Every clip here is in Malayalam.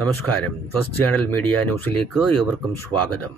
നമസ്കാരം. ഫസ്റ്റ് ചാനൽ മീഡിയ ന്യൂസിലേക്ക് ഏവർക്കും സ്വാഗതം.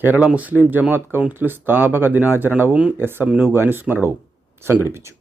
കേരള മുസ്ലിം ജമാത്ത് കൗൺസിൽ സ്ഥാപക ദിനാചരണവും എസ് എം നൂഗ് അനുസ്മരണവും സംഘടിപ്പിച്ചു.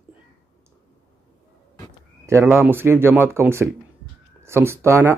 കേരള മുസ്ലിം ജമാത്ത് കൗൺസിൽ സംസ്ഥാന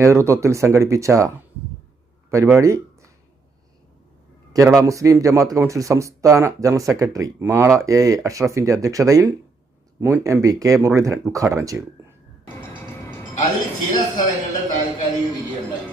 നേതൃത്വത്തിൽ സംഘടിപ്പിച്ച പരിപാടി കേരള മുസ്ലിം ജമാത്ത് കൗൺസിൽ സംസ്ഥാന general secretary Mala A A അഷ്റഫിന്റെ അധ്യക്ഷതയിൽ മുൻ എം പി കെ മുരളീധരൻ ഉദ്ഘാടനം ചെയ്തു. അതിൽ ചില സ്ഥലങ്ങളുടെ താൽക്കാലിക വിജയം ഉണ്ടായി.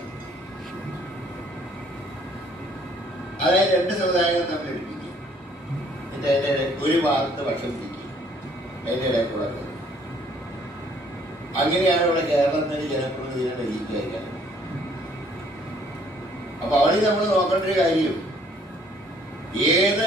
അതായത് രണ്ട് സമുദായങ്ങൾ തമ്മിൽ എടുപ്പിക്കും. എന്നിട്ട് ഒരു ഭാഗത്ത് പക്ഷം പിടിക്കും അതിന്റെ ഇടയിൽ കൂടെ. അങ്ങനെയാണ് ഇവിടെ കേരളത്തിന് ജനപ്രതിനിധികളെ നയിക്കാൻ അപ്പൊ അവിടെ നമ്മൾ നോക്കേണ്ട ഒരു കാര്യം ഏത്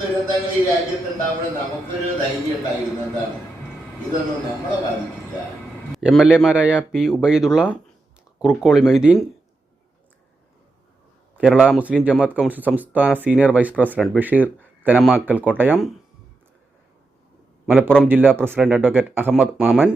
ദുരന്തങ്ങൾ ഈ രാജ്യത്തുണ്ടാവുമ്പോൾ നമുക്കൊരു ധൈര്യം ഉണ്ടായിരുന്നു എന്താണ്? ഇതൊന്നും നമ്മളെ ബാധിക്കില്ല. എം എൽ എമാരായ പി ഉബൈദുള്ള കുറുക്കോളി മൊയ്തീൻ കേരള മുസ്ലിം ജമാഅത്ത് കൗൺസിൽ സംസ്ഥാന senior vice president Basheer Thenamakkal Kottayam Malappuram ജില്ലാ പ്രസിഡന്റ് അഡ്വക്കേറ്റ് അഹമ്മദ് മാമൻ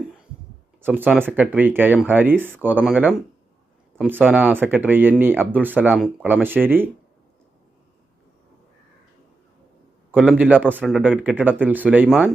സംസ്ഥാന secretary K M Haris Kothamangalam സംസ്ഥാന secretary N E Abdul Salam Kalamassery Kollam ജില്ലാ പ്രസിഡന്റ് അഡ്വക്കേറ്റ് കെട്ടിടത്തിൽ സുലൈമാൻ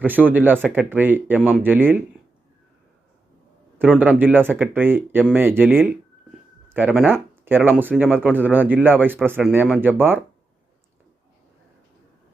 തൃശൂർ ജില്ലാ secretary M M Jaleel Thiruvananthapuram ജില്ലാ secretary M A Jaleel Karamana Kerala Muslim Jamaat council Thiruvananthapuram ജില്ലാ vice president Nemom Jabbar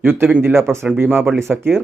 youth wing ജില്ലാ പ്രസിഡന്റ് ഭീമാപള്ളി സക്കീർ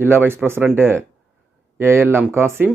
ജില്ലാ vice president A L M Kasim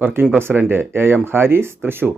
working president A M Haris Thrissur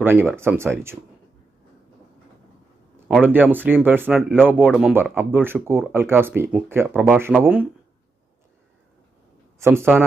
തുടങ്ങിയവർ സംസാരിച്ചു. All India Muslim personal law board member Abdul Shukkur Al Qasmi മുഖ്യ പ്രഭാഷണവും സംസ്ഥാന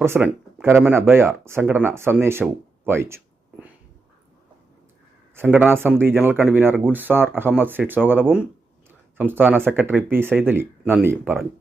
പ്രസിഡന്റ് കരമന ബയാർ സംഘടന സന്ദേശവും വായിച്ചു. സംഘടനാ സമിതി ജനറൽ കൺവീനർ ഗുൽസാർ അഹമ്മദ് സേഠ് സ്വാഗതവും സംസ്ഥാന സെക്രട്ടറി പി സൈദലി നന്ദിയും പറഞ്ഞു.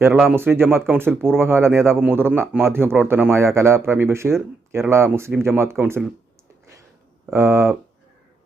കേരള മുസ്ലിം ജമാത്ത് കൗൺസിൽ പൂർവകാല നേതാവ് മുതിർന്ന മാധ്യമപ്രവർത്തനമായ കലാപ്രേമി ബഷീർ കേരള മുസ്ലിം ജമാത്ത് കൗൺസിൽ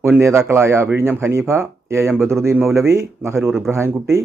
മുൻ നേതാക്കളായ വിഴിഞ്ഞം Haneefa A M Badaruddin Maulavi Naharoor Ibrahimkutty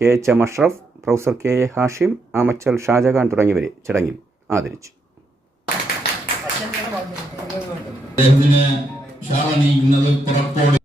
K H M Ashraf professor K A Hashim Amachal Shajahan തുടങ്ങിയവരെ ചടങ്ങിൽ ആദരിച്ചു. അദ്ദേഹത്തിന് ഷാളണിയിക്കുന്നത് പുറപ്പോടെ